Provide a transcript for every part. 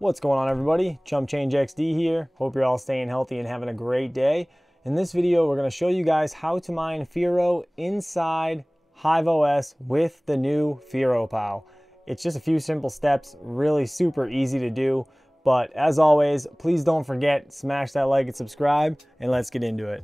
What's going on everybody? Chump Change XD here. Hope you're all staying healthy and having a great day. In this video, we're gonna show you guys how to mine Firo inside Hive OS with the new FiroPow. It's just a few simple steps, really super easy to do. But as always, please don't forget, smash that like and subscribe, and let's get into it.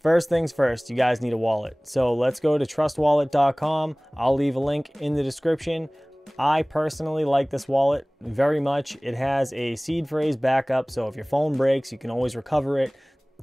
First things first, you guys need a wallet. So let's go to trustwallet.com. I'll leave a link in the description. I personally like this wallet very much. It has a seed phrase backup, so if your phone breaks, you can always recover it.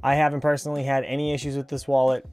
I haven't personally had any issues with this wallet.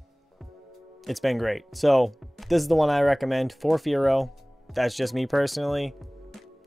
It's been great. So this is the one I recommend for Firo. That's just me personally.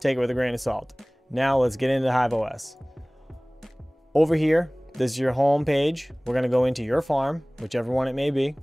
Take it with a grain of salt. Now let's get into Hive OS. Over here, this is your home page. We're gonna go into your farm, whichever one it may be.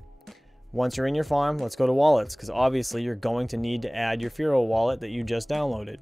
Once you're in your farm, let's go to wallets because obviously you're going to need to add your Firo wallet that you just downloaded.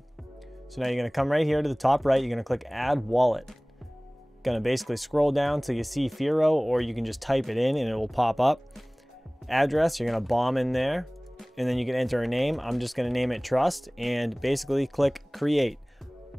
So now you're gonna come right here to the top right, you're gonna click add wallet. Gonna basically scroll down till you see Firo or you can just type it in and it will pop up. Address, you're gonna bomb in there and then you can enter a name. I'm just gonna name it trust and basically click create.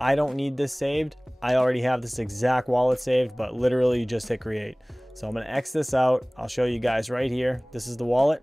I don't need this saved. I already have this exact wallet saved, but literally you just hit create. So I'm gonna X this out. I'll show you guys right here. This is the wallet.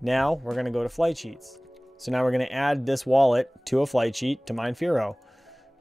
Now we're gonna go to flight sheets. So now we're gonna add this wallet to a flight sheet to mine Firo.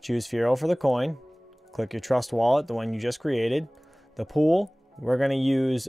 Choose Firo for the coin. Click your trust wallet, the one you just created. The pool, we're gonna use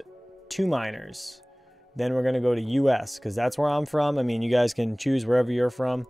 2Miners. Then we're gonna go to US because that's where I'm from. I mean, you guys can choose wherever you're from.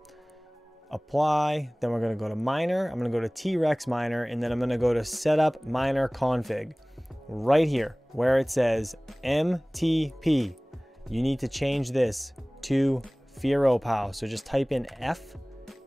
Apply, then we're gonna go to miner. I'm gonna go to T-Rex miner and then I'm gonna go to setup miner config right here where it says MTP. You need to change this to FiroPow. So just type in F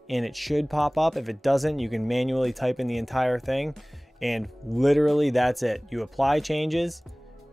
and it should pop up. If it doesn't, you can manually type in the entire thing. And literally that's it. You apply changes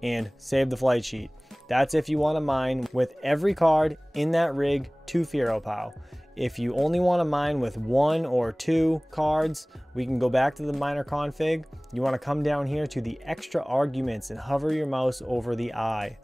and save the flight sheet. That's if you want to mine with every card in that rig to FiroPow. If you only want to mine with one or two cards, we can go back to the miner config. You want to come down here to the extra arguments and hover your mouse over the eye.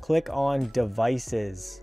Click on devices.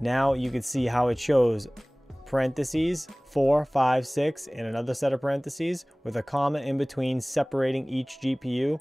Now you can see how it shows parentheses, four, five, six, and another set of parentheses with a comma in between separating each GPU.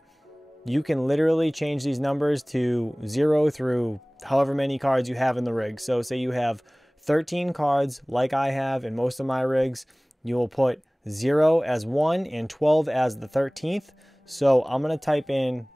You can literally change these numbers to zero through however many cards you have in the rig. So say you have 13 cards like I have in most of my rigs, you will put 0 as 1 and 12 as the 13th. So I'm going to type in,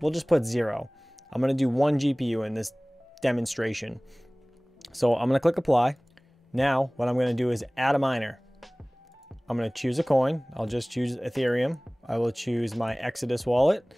we'll just put 0. I'm going to do one GPU in this demonstration. So I'm going to click apply. Now what I'm going to do is add a miner. I'm going to choose a coin. I'll just choose Ethereum. I will choose my Exodus wallet.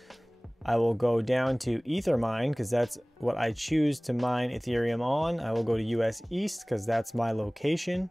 I will go down to Ethermine because that's what I choose to mine Ethereum on. I will go to US East because that's my location.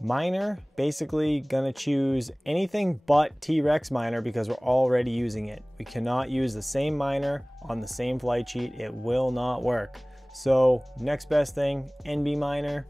Miner, basically gonna choose anything but T-Rex miner because we're already using it. We cannot use the same miner on the same flight sheet. It will not work. So next best thing, NB miner,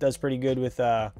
does pretty good with uh,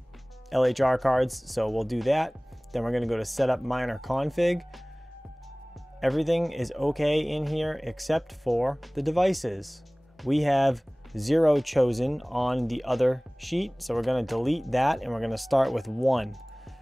LHR cards. So we'll do that. Then we're gonna go to setup miner config. Everything is okay in here except for the devices. We have zero chosen on the other sheet. So we're gonna delete that and we're gonna start with one.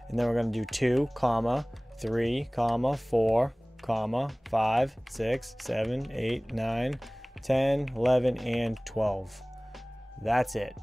And then we're gonna do two, comma, three, comma, four, comma, five, six, seven, eight, nine, 10, 11, and 12. That's it.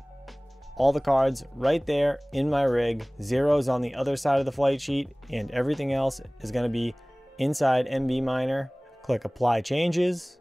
All the cards right there in my rig, zeros on the other side of the flight sheet, and everything else is gonna be Inside NB Miner, click Apply Changes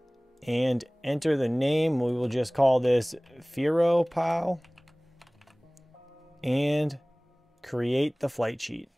and enter the name. We will just call this FiroPow and create the flight sheet.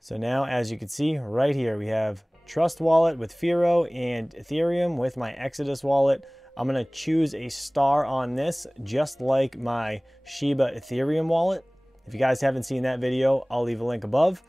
So now, as you can see right here, we have Trust Wallet with Firo and Ethereum with my Exodus wallet. I'm gonna choose a star on this, just like my Shiba Ethereum wallet. If you guys haven't seen that video, I'll leave a link above.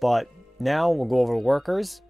But now we'll go over workers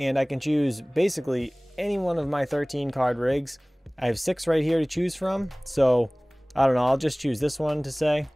and I can choose basically any one of my 13 card rigs. I have six right here to choose from. So I don't know, I'll just choose this one to say.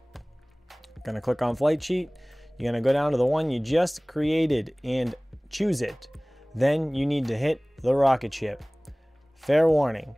I'm gonna click on flight sheet. You're gonna go down to the one you just created and choose it. Then you need to hit the rocket ship. Fair warning,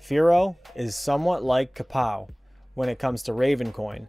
Firo is somewhat like KawPow when it comes to Ravencoin.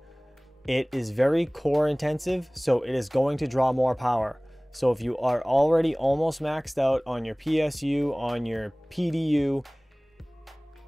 It is very core intensive, so it is going to draw more power. So if you are already almost maxed out on your PSU, on your PDU,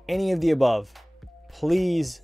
any of the above, please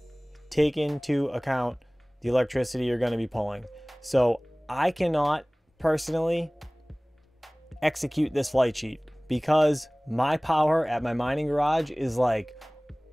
take into account the electricity you're going to be pulling. So I cannot personally execute this flight sheet because my power at my mining garage is like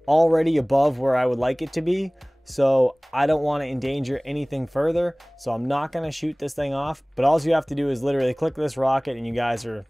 already above where I would like it to be. So I don't want to endanger anything further. So I'm not going to shoot this thing off. But all you have to do is literally click this rocket and you guys are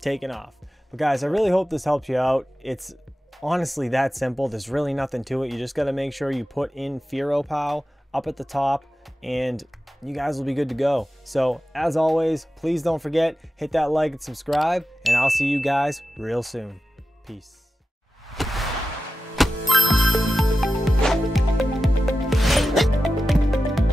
taking off. But guys, I really hope this helps you out. It's honestly that simple. There's really nothing to it. You just got to make sure you put in FiroPow up at the top and you guys will be good to go. So as always, please don't forget, hit that like and subscribe and I'll see you guys real soon. Peace.